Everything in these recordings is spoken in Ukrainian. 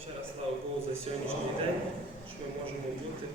ще раз слава Богу за сьогоднішній день, що ми можемо бути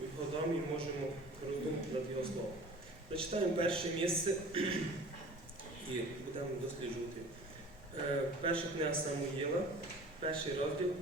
в його домі і можемо роздумати над його словом. Прочитаємо перше місце і будемо досліджувати. Е, Перша книга Самуїла, перший розділ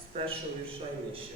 з першого вірша і нижче.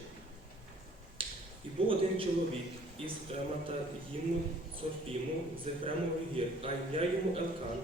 І був один чоловік із Ремата Їму Софіму з Ефремових гір, а ім'я йому Елкан,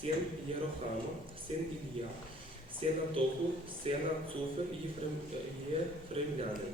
син Єрохама, син Ілля, сина Тоху, сина Цуфи Єфрем, Єфремляни.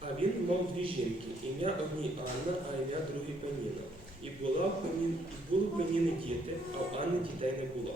А він мав дві жінки, ім'я одній Анна, а ім'я другій Пеніна. І була і були в Пеніни діти, а в Анни дітей не було.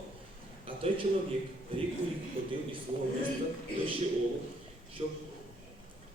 А той чоловік рік у рік ходив із свого міста до Шіолу, щоб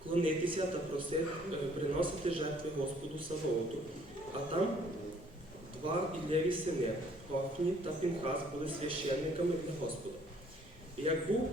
клонитися та просив е, приносити жертви Господу Савооту. А там два Іллєві сини, Хофні та Пінхас, були священниками для Господа. Як був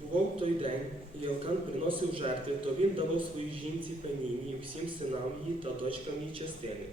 бував той день, і Елкан приносив жертви, то він давав своїй жінці Пеніні і всім синам її та дочкам її частини.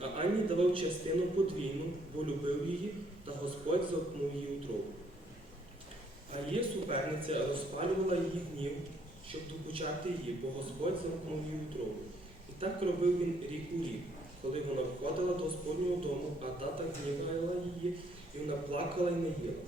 А Анні давав частину подвійну, бо любив її, та Господь замкнув її утробу. А її суперниця розпалювала її гнів, щоб докучати її, бо Господь замкнув її утробу. І так робив він рік у рік, коли вона входила до Господнього дому, а тата гнівала її, і вона плакала і не їла.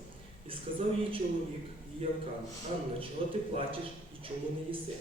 І сказав їй чоловік, Елкан, Анна, чого ти плачеш і чому не їси?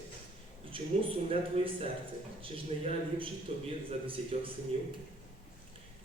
І чому сумне твоє серце? Чи ж не я ліпший тобі за десятьох синів?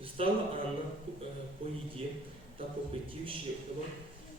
Достала Анна е, по їді та по питті щипнула,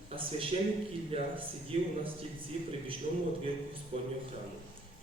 а священник Ілля сидів на стільці при бічному одвірку Господнього храму.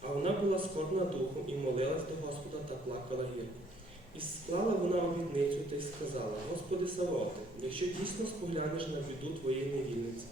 А вона була скорна духом і молилась до Господа та плакала гірко. І склала вона обітницю та й сказала, Господи Савоте, якщо дійсно споглянеш на біду твоєї невільниці,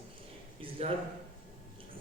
і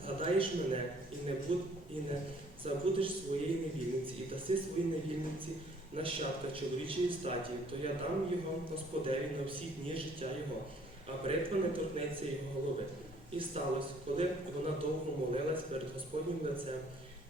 згадаєш мене, і не, буд... і не забудеш своєї невільниці, і даси своїй невільниці нащадка чоловічої статі, то я дам його Господеві на всі дні життя його, а бритва не торкнеться його голови. І сталося, коли вона довго молилась перед Господнім лицем,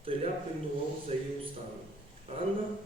то Ілля пильнував за її устами. Анна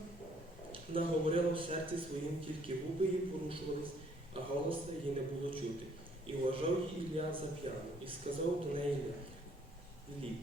наговорила в серці своїм, тільки губи її порушувались, а голоса її не було чути. І вважав її Ілля за п'яну, і сказав до неї Іллі,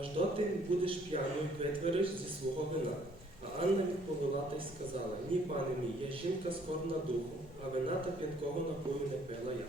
аж доти будеш п'яною, витвериш зі свого вина. А Анна відповіла та й сказала, ні, пане мій, я жінка скорна духом, а вина та п'янкого напою не пила я.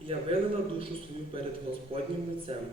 Я вилила душу свою перед Господнім лицем.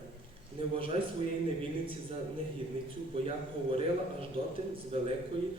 Не вважай своєї невільниці за негідницю, бо я говорила аж доти з великої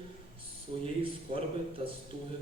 своєї скорби та стуги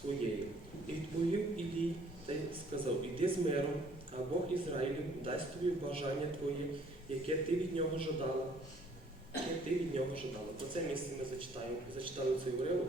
своєї. І відповів Ілій та й сказав, іди з миром, а Бог Ізраїлю дасть тобі бажання твоє, яке ти від нього жадала, яке ти від нього жадала. По це місце ми зачитаємо, зачитали цей уривок.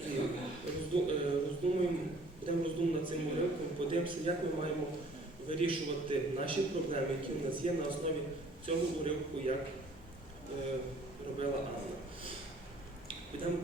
І е, роздумуємо, будемо роздумувати цим уривком, подивимося, як ми маємо вирішувати наші проблеми, які в нас є на основі цього уривку, як е, робила Анна. Підемо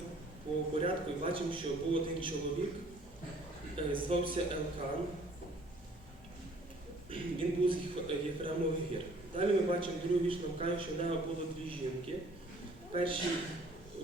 по порядку і бачимо, що був один чоловік, е, звався Елкан. Він був з Єф- Єфремових гір. Далі ми бачимо другий вірш нам що в нього було дві жінки. Першій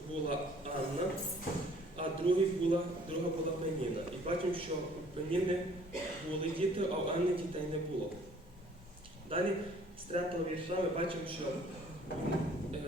була Анна, а другій була, друга була Пеніна. І бачимо, що у Пеніни були діти, а у Анни дітей не було. Далі з третього вірша ми бачимо, що,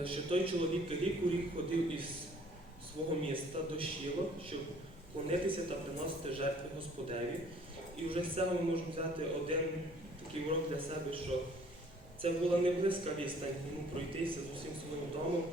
е, що той чоловік рік у рік ходив із свого міста до Шіло, щоб клонитися та приносити жертви Господеві. І вже з цього ми можемо взяти один такий урок для себе, що це була не близька відстань йому пройтися з усім своїм домом.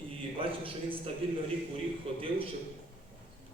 І бачимо, що він стабільно рік у рік ходив, щоб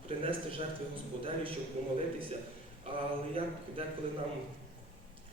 принести жертви Господеві, щоб помолитися. Але як деколи нам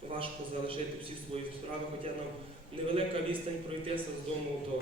важко залишити всі свої справи, хоча нам невелика відстань пройтися з дому до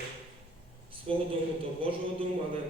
свого дому до Божого дому, але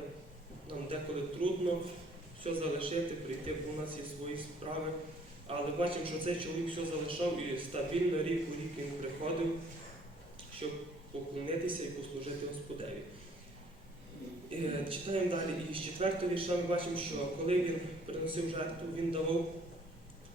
нам деколи трудно все залишити, прийти, бо у нас є свої справи. Але бачимо, що цей чоловік все залишав і стабільно рік у рік він приходив, щоб поклонитися і послужити Господеві. Е, Читаємо далі. І з четвертого вірша ми бачимо, що коли він приносив жертву, він давав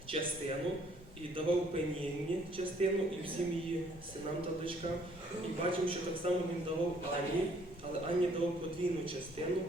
частину і давав Пеніні частину і всім її синам та дочкам. І бачимо, що так само він давав Ані, але Ані давав подвійну частину,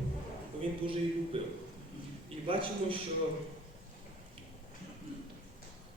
він дуже її любив. І бачимо, що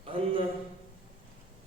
Анна,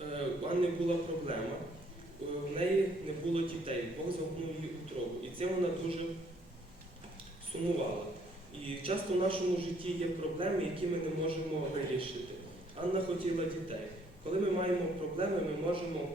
е, у Анни була проблема. в неї не було дітей, Бог замкнув її утробу. І цим вона дуже сумувала. І часто в нашому житті є проблеми, які ми не можемо вирішити. Анна хотіла дітей. Коли ми маємо проблеми, ми можемо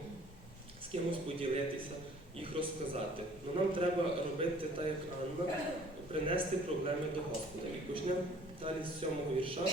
з кимось поділитися, їх розказати. Але нам треба робити так, як Анна, принести проблеми до Господа. І почнемо далі з сьомого вірша.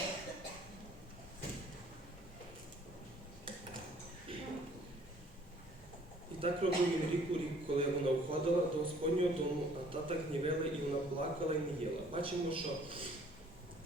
І так робив він рік у рік, коли вона входила до Господнього дому, а тата гнівила, і вона плакала і не їла. Бачимо, що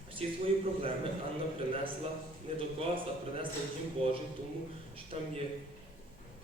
всі свої проблеми Анна принесла не до когось, а принесла в Дім Божий, тому що там є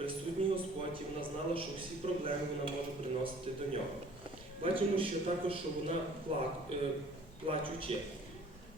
присутній Господь, і вона знала, що всі проблеми вона може приносити до нього. Бачимо, що також що вона е, плачучи,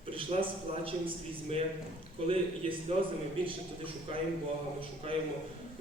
прийшла з плачем, слізьми. Коли є сльози, ми більше туди шукаємо Бога, ми шукаємо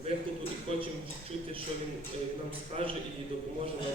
виходу і хочемо чути, що Він е, нам скаже і допоможе нам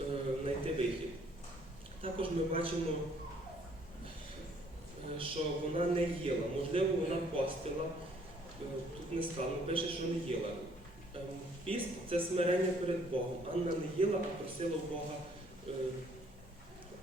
е, знайти вихід. Також ми бачимо, що вона не їла. Можливо, вона постила. Е, Тут не сказано, пише, що не їла. Ем, Піст це смирення перед Богом. Анна не їла, а просила Бога е,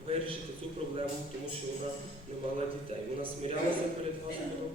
вирішити цю проблему, тому що вона не мала дітей. Вона смирялася перед Господом.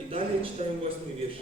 І далі читаємо восьмий вірш.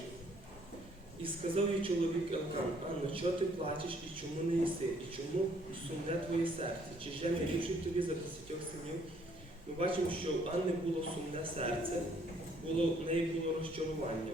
І сказав їй чоловік Елкан, Анно, чого ти плачеш і чому не їси, і чому сумне твоє серце? Чи же не ліпше тобі за десятьох синів? Ми бачимо, що у Анни було сумне серце, було, в неї було розчарування.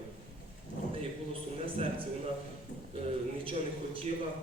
В неї було сумне серце, вона е, нічого не хотіла.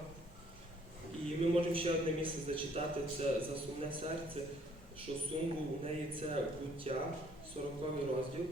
І ми можемо ще одне місце зачитати це за сумне серце, що сум був у неї це буття, 40 розділ.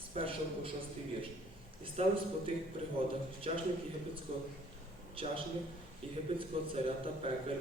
З першого по шостий вірш. І сталося по тих пригодах чашник єгипетського чашник єгипетського царя та пекар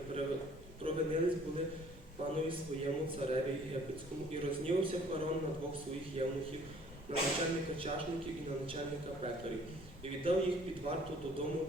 провинились були панові своєму цареві єгипетському, і рознівався фараон на двох своїх євнухів, на начальника чашників і на начальника пекарів, і віддав їх під варту додому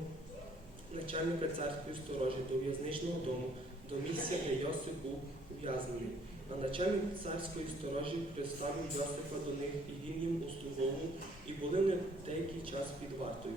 начальника царської сторожі, до в'язничного дому, до місця, де Йосип був ув'язнений. А начальник царської сторожі приставив Йосифа до них, і він їм услуговував, і були вони деякий час під вартою.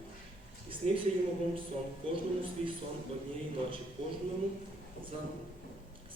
І снився йому сон, кожному свій сон однієї ночі, кожному за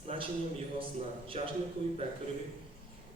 значенням його сна, чашникові пекареві,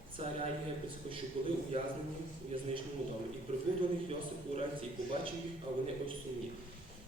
царя Єгипетського, що були ув'язнені у в'язничному домі. І прибув до них Йосип уранці і побачив їх, а вони ось сумні.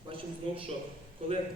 Бачимо знов, що коли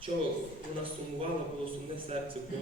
чого вона сумувала, було сумне серце, бо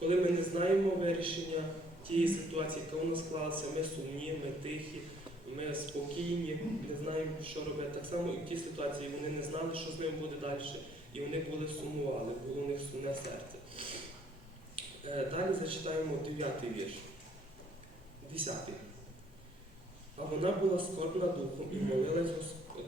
коли ми не знаємо вирішення тієї ситуації, яка у нас склалася, ми сумні, ми тихі, ми спокійні, не знаємо, що робити. Так само і в тій ситуації вони не знали, що з ними буде далі, і вони були сумували, було у них сумне серце. Е, Далі зачитаємо дев'ятий вірш. Десятий. А вона була скорбна духом і молилась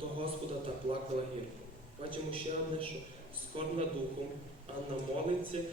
до Господа та плакала гірко. Бачимо ще одне, що скорбна духом, Анна молиться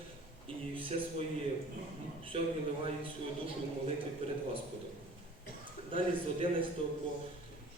і все свої, все виливає свою душу в молитві перед Господом. Далі з 11 по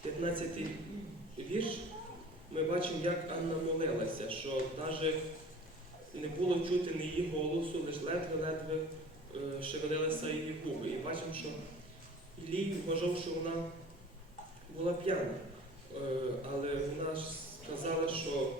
15 вірш ми бачимо, як Анна що навіть не було чути ні її голосу, лише ледве-ледве е, шевелилися її губи. І бачимо, що Ілій вважав, що вона була п'яна, Е, але вона ж сказала, що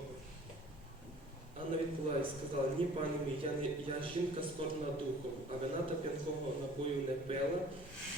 Анна відповіла і сказала, ні, пані мій, я, не, я жінка скорна духом, а вина та п'янкого напою не пила,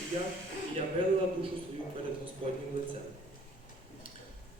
і я, і я вилила душу свою перед Господнім лицем.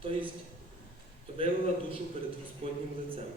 Тобто вилила душу перед Господнім лицем.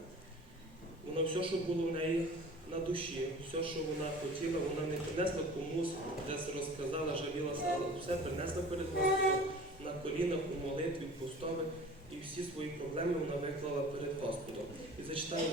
Вона все, що було в неї на душі, все, що вона хотіла, вона не принесла комусь, десь розказала, жалілася, але все принесла перед Господом на колінах у молитві, постові, і всі свої проблеми вона виклала перед Господом. І зачитаю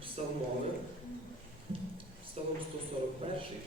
псалмови, Псалом 141.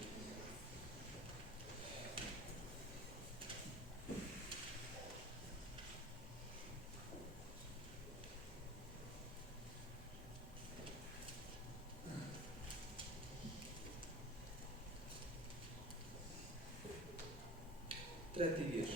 Третій вірш.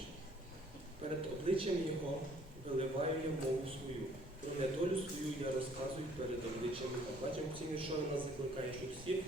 Перед обличчям його виливаю я мову свою. Про недолю свою я розказую перед обличчям його. Бачимо, в цій віршові нас закликає, що всі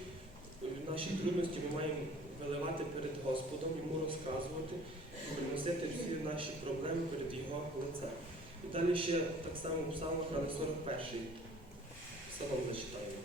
наші трудності ми маємо виливати перед Господом, йому розказувати, приносити всі наші проблеми перед його лице. І далі ще так само псалмах, але 41-й псалом зачитаємо.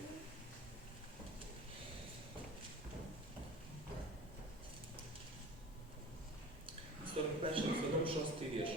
41 псалом, 6 вірш.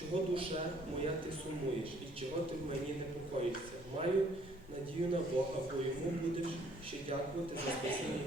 Чого душа моя ти сумуєш, і чого ти в мені непокоїшся? Маю надію на Бога, бо йому будеш ще дякувати за спасіння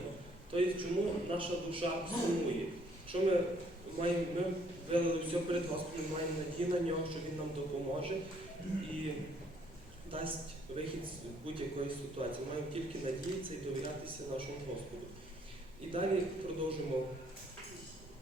Тобто, чому наша душа сумує? Якщо ми маємо, ми вилили все перед Господом, маємо надію на нього, що Він нам допоможе і дасть вихід з будь-якої ситуації. Маємо тільки надіятися і довірятися нашому Господу. І далі продовжимо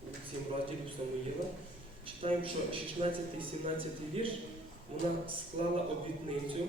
у цім розділі Самуїла. Читаємо, що 16-17 вірш. Вона склала обітницю,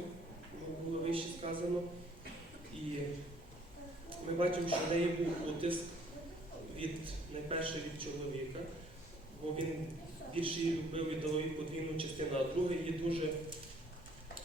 бо було вище сказано, і ми бачимо, що в неї був утиск від найперше від чоловіка, бо він більше її любив і дав їй подвійну частину, а друге їй дуже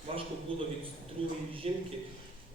важко було від другої жінки,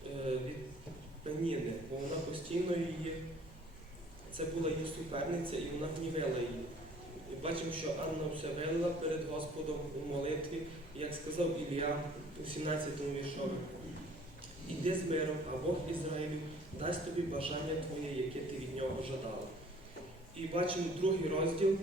е, від Пеніни, бо вона постійно її, це була її суперниця, і вона гнівила її. І бачимо, що Анна все вела перед Господом у молитві, як сказав Ілля у 17 віршові. Іди з миром, а Бог Ізраїлю дасть тобі бажання твоє, яке ти від нього жадала. І бачимо другий розділ,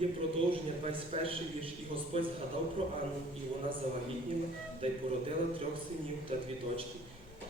є продовження, 21 вірш. І Господь згадав про Анну, і вона завагітніла та й породила трьох синів та дві дочки.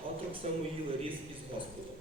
Отрок Самуїла ріс із Господом.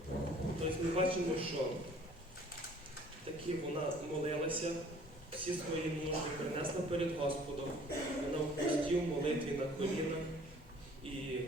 Тобто ми бачимо, що таки вона молилася, всі свої нужди принесла перед Господом, вона в пості, в молитві на колінах і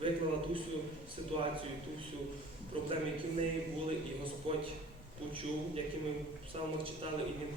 виклала ту всю ситуацію, ту всю проблему, які в неї були, і Господь почув, які ми псалмах читали, і він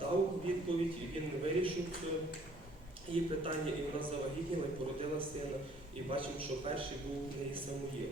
дав відповідь, і він вирішив це її питання, і вона завагітніла і породила сина. І бачимо, що перший був в неї Самуїл.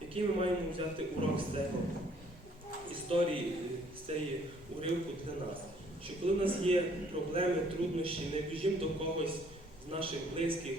Який ми маємо взяти урок з цього історії, з цієї уривку для нас? Що коли в нас є проблеми, труднощі, не біжимо до когось з наших близьких,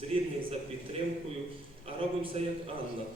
з рідних за підтримкою, а робимо все як Анна.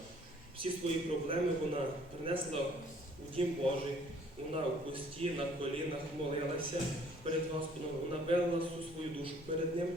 Всі свої проблеми вона принесла у Дім Божий, вона в пості, на колінах молилася перед Господом, вона вела всю свою душу перед Ним.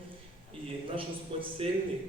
І наш Господь сильний,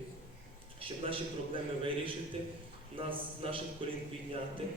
щоб наші проблеми вирішити, нас з наших колін підняти.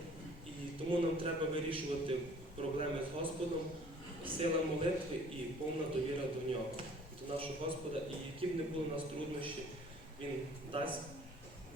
І тому нам треба вирішувати проблеми з Господом, сила молитви і повна довіра до нього, до нашого Господа. І які б не були у нас труднощі, Він дасть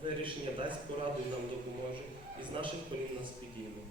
вирішення, дасть пораду і нам допоможе. І з наших колін нас підійме.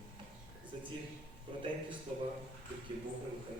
За ці коротенькі слова, тільки Богу нехай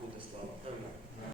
буде слава. Амінь.